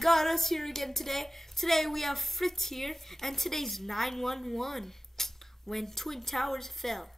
got us here again today. Today we have Fritz here, and today's 911 when Twin Towers fell.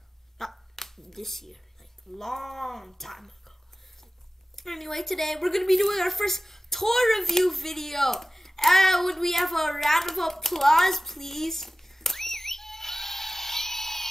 Not this year, like long time ago. Anyway, today we're gonna be doing our first toy review video. Uh, would we have a round of applause, please?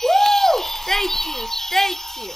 Woo! Thank you, thank you.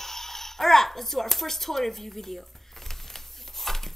All right, let's do our first toy review video.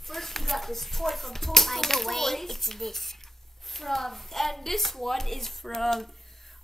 First, we got this toy from Toy By the way, Toys it's this. from, and this one is from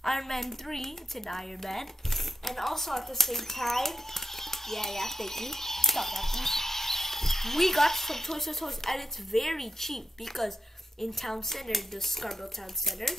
Iron Man 3. It's an Iron Man. And also at the same time, yeah, yeah, thank you. Stop that, please. We got from Toys R Toys, and it's very cheap because in Town Center, the Scarborough Town Center,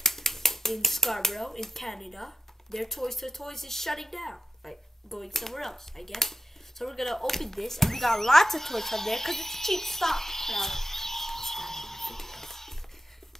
in Scarborough, in Canada, their Toys R Toys is shutting down, like going somewhere else, I guess. So we're gonna open this, and we got lots of toys from there because it's cheap. Stop. Now.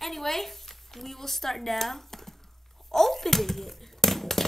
Anyway, we will start now opening it.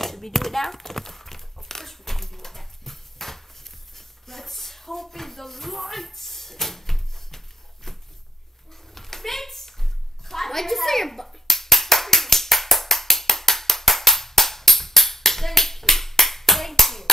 Should we do it now? Of course we're gonna do it now. Let's open the lights. Vince, clap Why'd your you say hand. your butt? Thank you.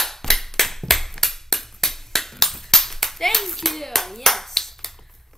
Thank you. You. Yes.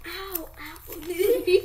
Ow, ow.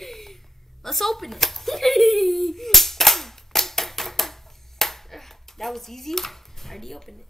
Let's open it. that was easy. I already opened it.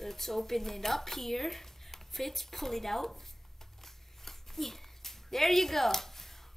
Let's open it up here. Fitz, pull it out. Yeah. There you go.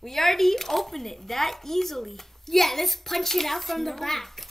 We already opened it that easily. Yeah, let's punch it out from the back.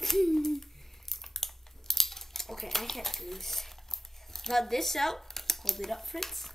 Okay, I can't do this. Got this out. Hold it up, Fritz.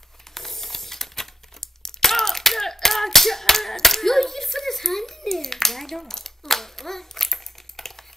Yo, you can put his hand in there. Yeah, I don't. Oh, what?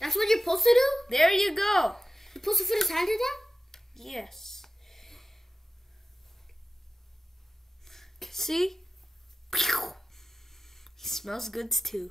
That's what you're supposed to do? There you go. You're supposed to put his hand in there? Yes. See? He smells good too.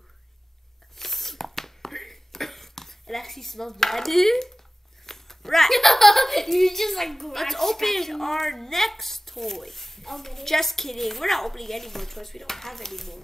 It actually smells bad. Like Let's open our next toy. him. I'll get it. Just kidding. We're not opening any more toys. We don't have any more.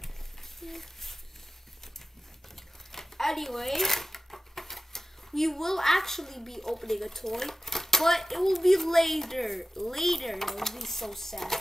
Anyway, we will actually be opening a toy, but it will be later. Later. It will be so sad.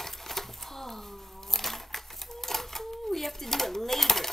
Oh. We have to do it later.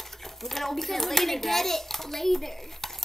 We're gonna open because it we're gonna get it later.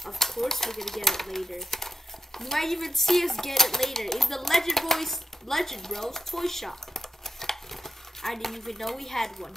Of course, we're gonna get it later. You might even see us get it later in the Legend Boys, Legend Bros toy shop. I didn't even know we had one.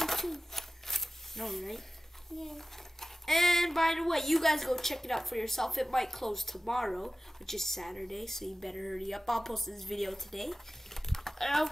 Me too. No, right? Yeah. And by the way, you guys go check it out for yourself. It might close tomorrow, which is Saturday, so you better hurry up. I'll post this video today. Oh,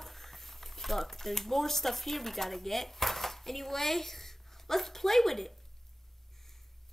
look, there's more stuff here we gotta get. Anyway, let's play with it.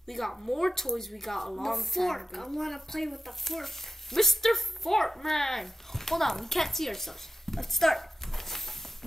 We got more toys we got a The long time fork. I wanna play with the fork. Mr. Fortman. Hold on, we can't see ourselves. Let's start.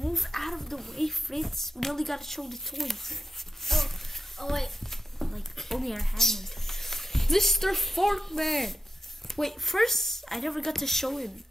Move out of the way, Fritz. We only gotta show the toys. Oh, oh wait. Like, only our hand. Mr. Fortman. Wait, first, I never got to show him.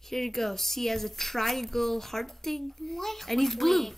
Here you go. See, he has a triangle heart thing. Wait, And he's blue.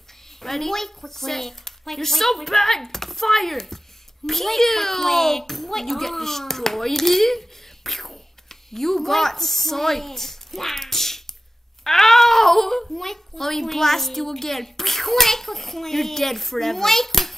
Ready? Wait, set. wait. Wait, You're wait, so bad. Fire. Pew! wait, wait. You get destroyed. Pew! You got psyched. Wait, Ow! Let me blast you again. You're dead forever.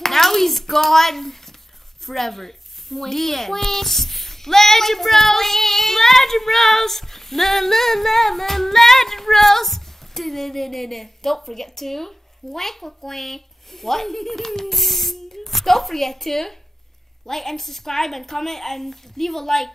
Now he's gone forever. The end. Legend Bros! Legend Bros! La la la la Legend Bros! Don't forget to. What? Don't forget to. Like and subscribe and comment and leave a like.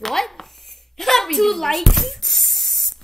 What? Two likes.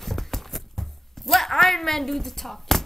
Let Iron Man do the talking.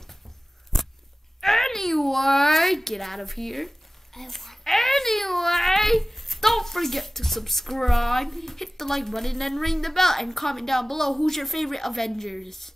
Anyway, get out of here. Anyway, don't forget to subscribe, hit the like button, and ring the bell, and comment down below who's your favorite Avengers.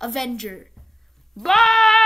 Avenger. Bye!